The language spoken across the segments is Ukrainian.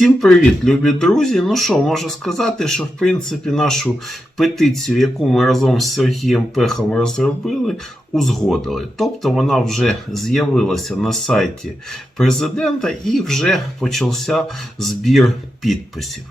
Всім привіт, любі друзі. Ну що, можу сказати, що в принципі нашу петицію, яку ми разом з Сергієм Пехом розробили, узгодили. Тобто вона вже з'явилася на сайті президента і вже почався збір підписів.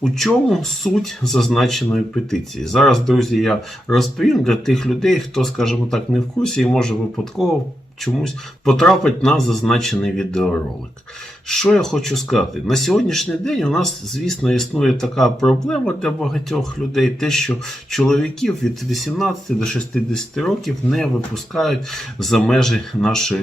У чому суть зазначеної петиції? Зараз, друзі, я розповім для тих людей, хто, скажімо так, не в курсі і може випадково чомусь потрапить на зазначений відеоролик. Що я хочу сказати? На сьогоднішній день у нас, звісно, існує така проблема для багатьох людей, те, що чоловіків від 18 до 60 років не випускають за межі нашої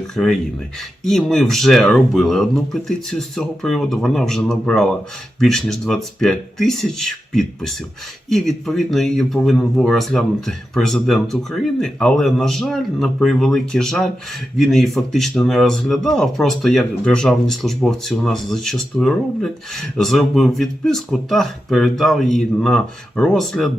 країни. І ми вже робили одну петицію з цього приводу. Вона вже набрала більш ніж 25 тисяч підписів. І відповідно її повинен був розглянути президент України. Але, на жаль, на превеликий жаль, він її фактично не розглядав, просто як державні службовці у нас зачастую роблять, зробив відписку та передав її на розгляд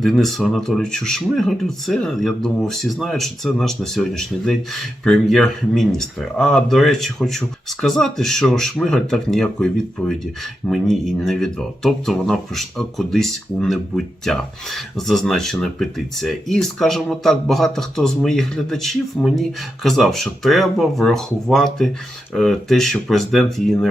Денису Анатолійовичу Шмигалю. Це, я думаю, всі знають, що це наш на сьогоднішній день прем'єр-міністр. А до речі, хочу сказати, що Шмигаль так ніякої відповіді мені і не віддав. Тобто вона пішла кудись у небуття, зазначена петиція. І, скажімо так, багато хто з моїх глядачів мені казав, що треба врахувати е, те, що президент її не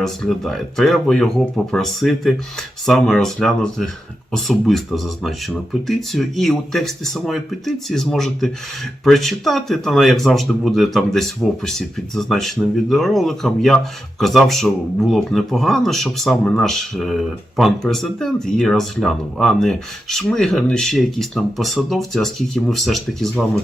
розглядає. Треба його попросити саме розглянути особисто зазначену петицію. І у тексті самої петиції зможете прочитати. Та вона, як завжди, буде там десь в описі під зазначеним відеороликом. Я вказав, що було б непогано, щоб саме наш е, пан президент її розглянув, а не Шмигаль, не ще якісь там посадовці, оскільки ми все ж таки з вами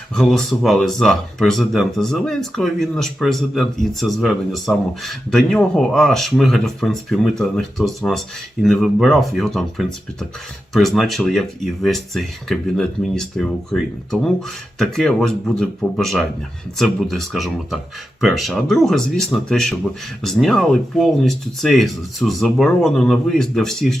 голосували за президента Зеленського, він наш президент, і це звернення саме до нього. А Шмигаля, в принципі, ми та ніхто з нас і не вибирав. Його там, в принципі, так призначили, як і весь цей кабінет міністрів України. Тому таке ось буде побажання. Це буде, скажімо так, перше. А друге, звісно, те, щоб зняли повністю цей, цю заборону на виїзд для всіх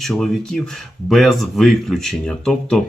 чоловіків без виключення. Тобто.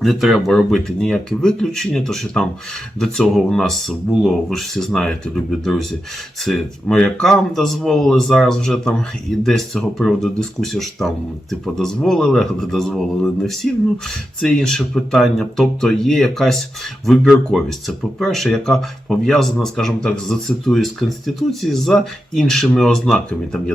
Не треба робити ніякі виключення, тому що там до цього у нас було, ви ж всі знаєте, любі друзі, це морякам дозволили. Зараз вже там іде з цього приводу дискусія, що там, типу, дозволили, але дозволили не всім. Ну, це інше питання. Тобто є якась вибірковість. Це, по-перше, яка пов'язана, скажімо так, зацитую з Конституції за іншими ознаками. Там є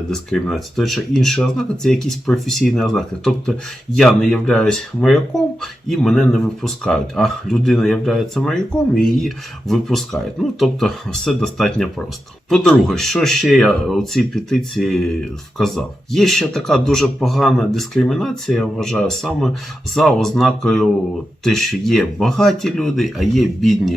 дискримінація. Тобто, інші ознаки це якісь професійні ознаки. Тобто я не являюсь моряком і мене не випускають. А людина являється моряком і її випускають. Ну тобто, все достатньо просто. По-друге, що ще я у цій петиції вказав? Є ще така дуже погана дискримінація, я вважаю, саме за ознакою те, що є багаті люди, а є бідні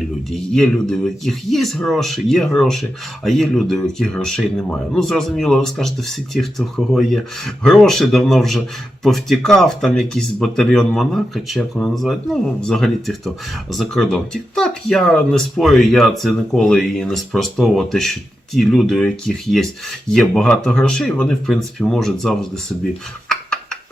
люди. Є люди, у яких є гроші, є гроші, а є люди, у яких грошей немає. Ну, зрозуміло, ви скажете, всі ті, хто у кого є гроші, давно вже повтікав, там якийсь батальйон Монако, чи як вони називають, ну, взагалі ті, хто за кордон. Тік-так, я не спорю, я це ніколи і не спростовував те, що ті люди, у яких є, є багато грошей, вони, в принципі, можуть завжди собі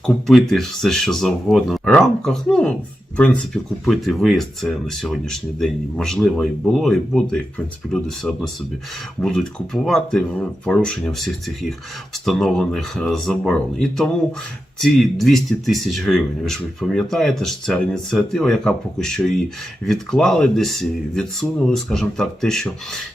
купити все, що завгодно в рамках. Ну, в принципі, купити виїзд це на сьогоднішній день можливо і було, і буде. І, в принципі, люди все одно собі будуть купувати в порушення всіх цих їх встановлених е, заборон. І тому ці 200 тисяч гривень, ви ж ви пам'ятаєте, що ця ініціатива, яка поки що її відклали, десь відсунули, скажімо так, те, що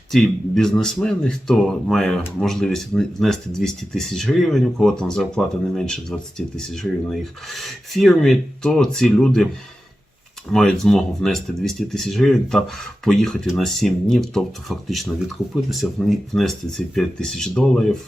ті бізнесмени, хто має можливість внести 200 тисяч гривень, у кого там зарплата не менше 20 тисяч гривень на їх фірмі, то ці люди мають змогу внести 200 тисяч гривень та поїхати на 7 днів, тобто фактично відкупитися, внести ці 5 тисяч доларів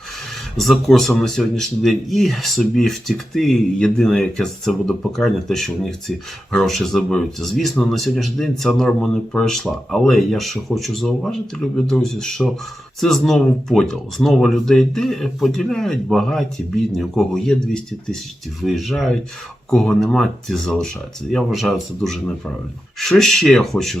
за курсом на сьогоднішній день і собі втікти. Єдине, яке це буде покарання, те, що в них ці гроші заберуть. Звісно, на сьогоднішній день ця норма не пройшла. Але я ще хочу зауважити, любі друзі, що це знову поділ. Знову людей де- поділяють багаті, бідні, у кого є 200 тисяч, ті виїжджають, кого нема, ті залишаються. Я вважаю це дуже неправильно. Що ще я хочу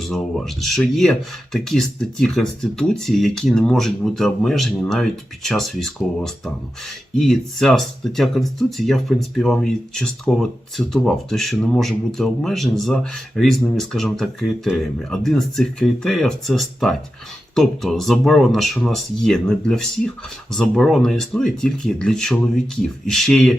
зауважити? Що є такі статті Конституції, які не можуть бути обмежені навіть під час військового стану. І ця стаття Конституції, я в принципі вам її частково цитував, те, що не може бути обмежень за різними, скажімо так, критеріями. Один з цих критеріїв це стать. Тобто заборона, що в нас є не для всіх, заборона існує тільки для чоловіків. І ще є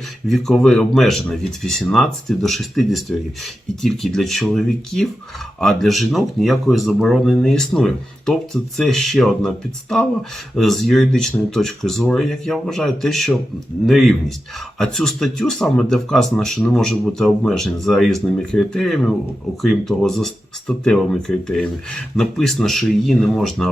вікове обмеження від 18 до 60 років. І тільки для чоловіків, а для жінок ніякої заборони не існує. Тобто це ще одна підстава е, з юридичної точки зору, як я вважаю, те, що нерівність. А цю статтю саме, де вказано, що не може бути обмежень за різними критеріями, окрім того, за статевими критеріями, написано, що її не можна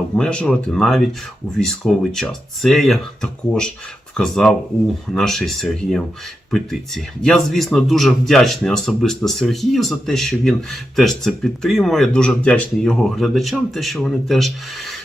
обмежувати навіть у військовий час. Це я також вказав у нашій Сергієм петиції. Я, звісно, дуже вдячний особисто Сергію за те, що він теж це підтримує. Дуже вдячний його глядачам, те, що вони теж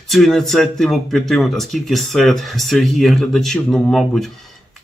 цю ініціативу підтримують, оскільки серед Сергія глядачів, ну, мабуть.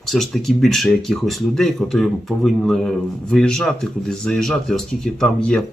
Все ж таки більше якихось людей, котрі повинні виїжджати, кудись заїжджати, оскільки там є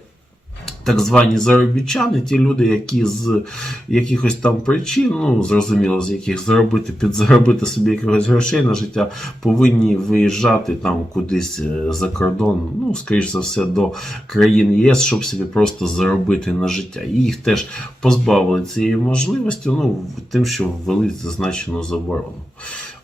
так звані заробітчани, ті люди, які з якихось там причин, ну зрозуміло, з яких заробити, підзаробити собі якихось грошей на життя, повинні виїжджати там кудись е, за кордон, ну, скоріш за все, до країн ЄС, щоб собі просто заробити на життя. І їх теж позбавили цієї можливості, ну, тим, що ввели зазначену заборону.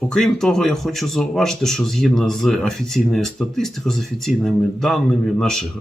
Окрім того, я хочу зауважити, що згідно з офіційною статистикою, з офіційними даними наших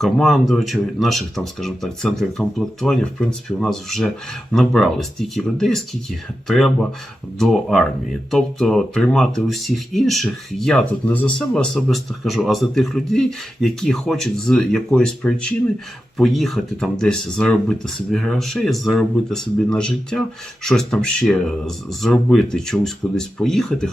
командувачів, наших там, скажімо так, центрів комплектування, в принципі, у нас вже набрали стільки людей, скільки треба до армії. Тобто тримати усіх інших, я тут не за себе особисто кажу, а за тих людей, які хочуть з якоїсь причини поїхати там десь заробити собі грошей, заробити собі на життя, щось там ще зробити, чомусь кудись поїхати.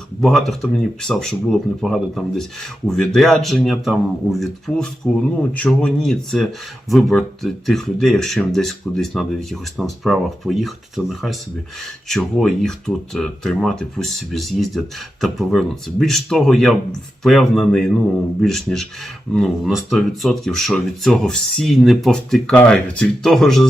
Багато хто мені писав, що було б непогано там десь у відрядження, там у відпустку. Ну чого ні, це вибір т- тих людей, якщо їм десь кудись треба в якихось там справах поїхати, то нехай собі чого їх тут е, тримати, пусть собі з'їздять та повернуться. Більш того, я впевнений, ну більш ніж ну, на 100%, що від цього всі не повтикають. Від того, що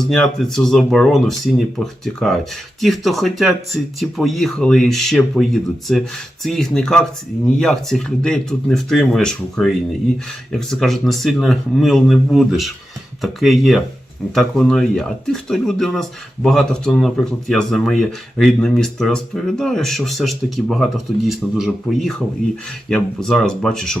зняти цю заборону, всі не повтикають. Ті, хто хочуть, ті поїхали і ще поїдуть. Це, це їх ніяк, ніяк цих людей тут не втримуєш в Україні. І, як це кажуть, насильно мил не будеш. Таке є. Так воно і є. А ті, хто люди у нас, багато хто, наприклад, я за моє рідне місто розповідаю, що все ж таки багато хто дійсно дуже поїхав, і я зараз бачу, що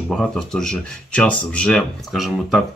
багато хто вже час вже, скажімо так.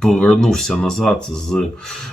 Повернувся назад з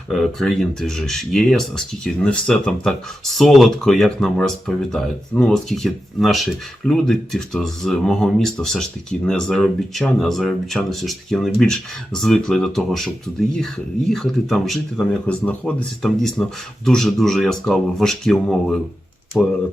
е, країн тих же ЄС, оскільки не все там так солодко, як нам розповідають. Ну, оскільки наші люди, ті, хто з мого міста, все ж таки не заробітчани, а заробітчани все ж таки вони більш звикли до того, щоб туди їх, їхати, там жити, там якось знаходитися. Там дійсно дуже-дуже, я сказав, важкі умови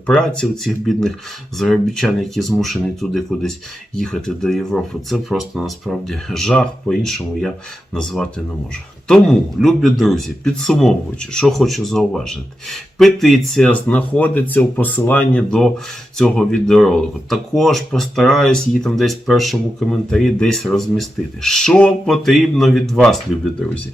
праці у цих бідних заробітчан, які змушені туди кудись їхати до Європи. Це просто насправді жах, по-іншому я назвати не можу. Тому, любі друзі, підсумовуючи, що хочу зауважити, петиція знаходиться у посиланні до цього відеоролику. Також постараюсь її там десь в першому коментарі десь розмістити. Що потрібно від вас, любі друзі?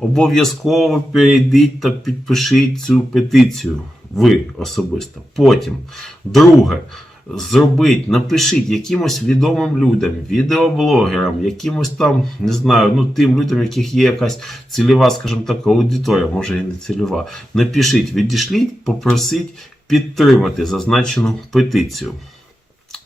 Обов'язково перейдіть та підпишіть цю петицію. Ви особисто. Потім, друге, зробіть, напишіть якимось відомим людям, відеоблогерам, якимось там, не знаю, ну тим людям, яких є якась цільова, скажімо так, аудиторія, може і не цільова. Напишіть, відійшліть, попросіть підтримати зазначену петицію.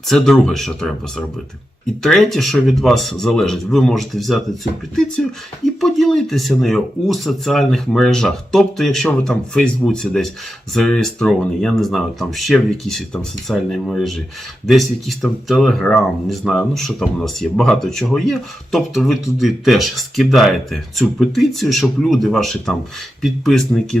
Це друге, що треба зробити. І третє, що від вас залежить, ви можете взяти цю петицію і поділитися нею у соціальних мережах. Тобто, якщо ви там в Фейсбуці десь зареєстрований, я не знаю, там ще в якійсь там соціальній мережі, десь якийсь там Телеграм, не знаю, ну що там у нас є, багато чого є. Тобто ви туди теж скидаєте цю петицію, щоб люди, ваші там підписники,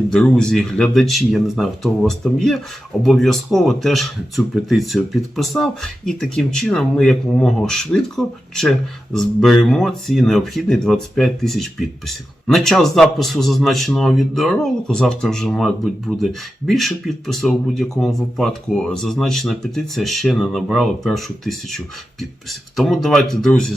друзі, глядачі, я не знаю, хто у вас там є, обов'язково теж цю петицію підписав. І таким чином ми якомога швидко ще зберемо ці необхідні 25 тисяч підписів. На час запису зазначеного відеоролику, завтра вже, мабуть, буде більше підписів у будь-якому випадку. Зазначена петиція ще не набрала першу тисячу підписів. Тому давайте, друзі,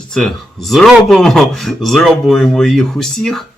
це зробимо. Зробимо їх усіх.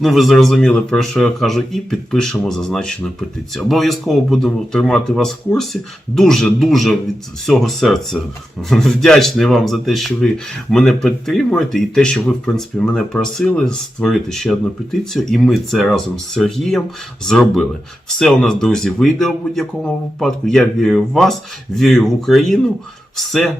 Ну, ви зрозуміли, про що я кажу, і підпишемо зазначену петицію. Обов'язково будемо тримати вас в курсі. Дуже, дуже від всього серця вдячний вам за те, що ви мене підтримуєте, і те, що ви, в принципі, мене просили створити ще одну петицію, і ми це разом з Сергієм зробили. Все у нас, друзі, вийде у будь-якому випадку. Я вірю в вас, вірю в Україну. Все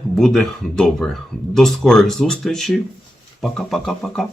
буде добре. До скорих зустрічей. Пока-пока-пока.